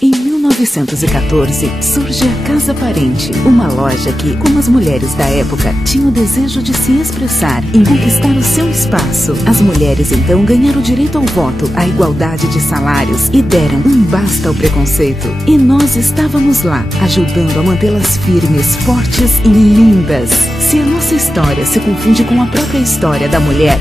Em 1914, surge a Casa Parente, uma loja que, como as mulheres da época, tinha o desejo de se expressar, em conquistar o seu espaço. As mulheres então ganharam o direito ao voto, à igualdade de salários e deram um basta ao preconceito. E nós estávamos lá, ajudando a mantê-las firmes, fortes e lindas. Se a nossa história se confunde com a própria história da mulher,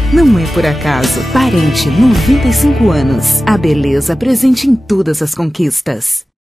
não é por acaso. Parente, 95 anos. A beleza presente em todas as conquistas.